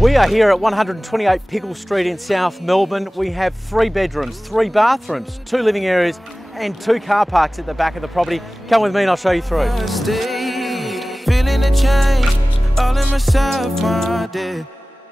We are here at 128 Pickles Street in South Melbourne. We have three bedrooms, three bathrooms, two living areas and two car parks at the back of the property. Come with me and I'll show you through.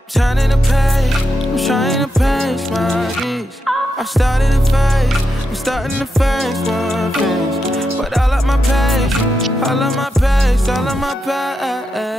Turning page, I'm trying to my. I'm starting to I'm starting to face my face. But I my pace, I love my pace, I love my pace.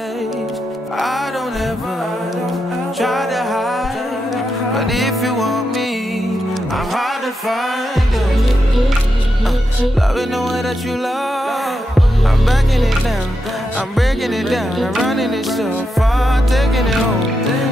But if you want me, I'm hard to find. Uh, loving the way that you love. I'm backing it down, I'm breaking it down, I'm running it so far, taking it home.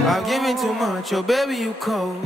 I'm giving too much, oh baby, you cold.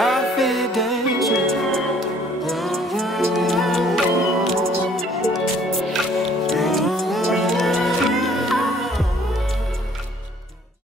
I